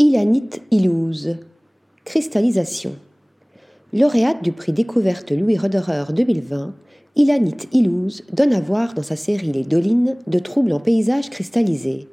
Ilanite Illouz. Cristallisation. Lauréate du prix découverte Louis Roderer 2020, Ilanite Illouz donne à voir dans sa série Les Dolines de troubles en paysage cristallisés.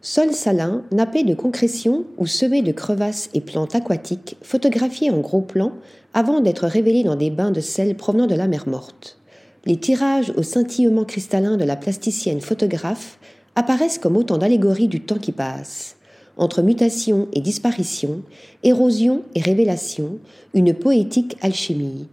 Sol salin, nappé de concrétion ou semé de crevasses et plantes aquatiques, photographiés en gros plan avant d'être révélés dans des bains de sel provenant de la mer morte. Les tirages au scintillement cristallin de la plasticienne photographe apparaissent comme autant d'allégories du temps qui passe. Entre mutation et disparition, érosion et révélation, une poétique alchimie.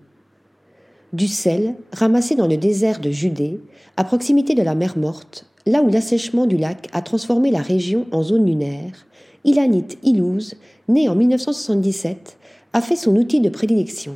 Du sel, ramassé dans le désert de Judée, à proximité de la mer morte, là où l'assèchement du lac a transformé la région en zone lunaire, Ilanit Ilouz, né en 1977, a fait son outil de prédilection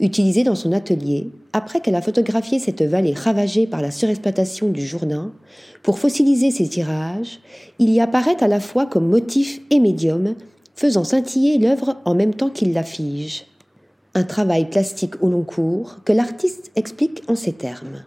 utilisé dans son atelier après qu'elle a photographié cette vallée ravagée par la surexploitation du Jourdain. Pour fossiliser ses tirages, il y apparaît à la fois comme motif et médium, faisant scintiller l'œuvre en même temps qu'il la fige. Un travail plastique au long cours que l'artiste explique en ces termes.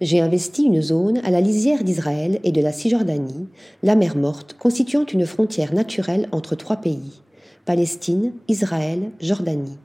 J'ai investi une zone à la lisière d'Israël et de la Cisjordanie, la mer morte constituant une frontière naturelle entre trois pays Palestine, Israël, Jordanie.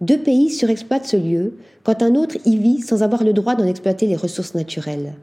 Deux pays surexploitent ce lieu quand un autre y vit sans avoir le droit d'en exploiter les ressources naturelles.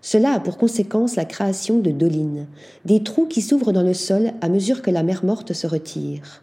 Cela a pour conséquence la création de dolines, des trous qui s'ouvrent dans le sol à mesure que la mer morte se retire.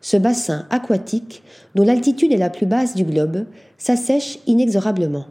Ce bassin aquatique, dont l'altitude est la plus basse du globe, s'assèche inexorablement.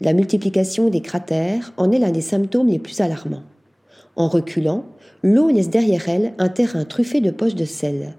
La multiplication des cratères en est l'un des symptômes les plus alarmants. En reculant, l'eau laisse derrière elle un terrain truffé de poches de sel.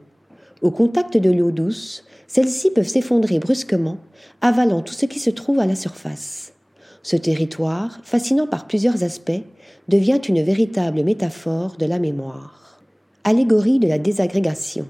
Au contact de l'eau douce, celles-ci peuvent s'effondrer brusquement, avalant tout ce qui se trouve à la surface. Ce territoire, fascinant par plusieurs aspects, devient une véritable métaphore de la mémoire. Allégorie de la désagrégation.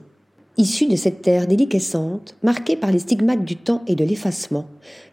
Issue de cette terre déliquescente, marquée par les stigmates du temps et de l'effacement,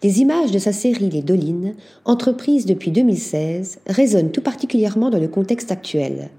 les images de sa série Les Dolines, entreprise depuis 2016, résonnent tout particulièrement dans le contexte actuel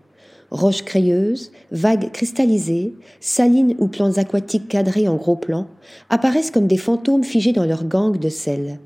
roches crayeuses, vagues cristallisées, salines ou plantes aquatiques cadrées en gros plans, apparaissent comme des fantômes figés dans leur gangue de sel.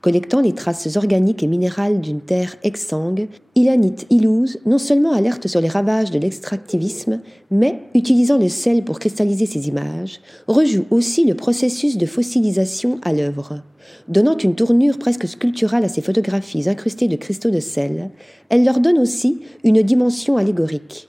Collectant les traces organiques et minérales d'une terre exsangue, Ilanit Ilouz non seulement alerte sur les ravages de l'extractivisme, mais, utilisant le sel pour cristalliser ses images, rejoue aussi le processus de fossilisation à l'œuvre. Donnant une tournure presque sculpturale à ses photographies incrustées de cristaux de sel, elle leur donne aussi une dimension allégorique.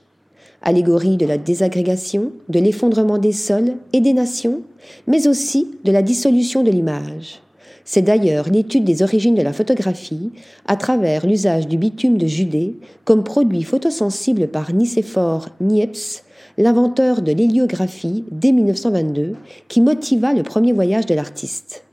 Allégorie de la désagrégation, de l'effondrement des sols et des nations, mais aussi de la dissolution de l'image. C'est d'ailleurs l'étude des origines de la photographie à travers l'usage du bitume de Judée comme produit photosensible par Nicéphore Niepce, l'inventeur de l'héliographie dès 1922, qui motiva le premier voyage de l'artiste.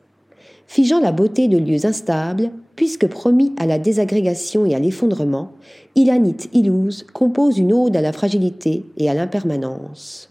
Figeant la beauté de lieux instables, puisque promis à la désagrégation et à l'effondrement, Ilanit Ilouz compose une ode à la fragilité et à l'impermanence.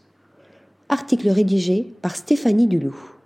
Article rédigé par Stéphanie Duloup.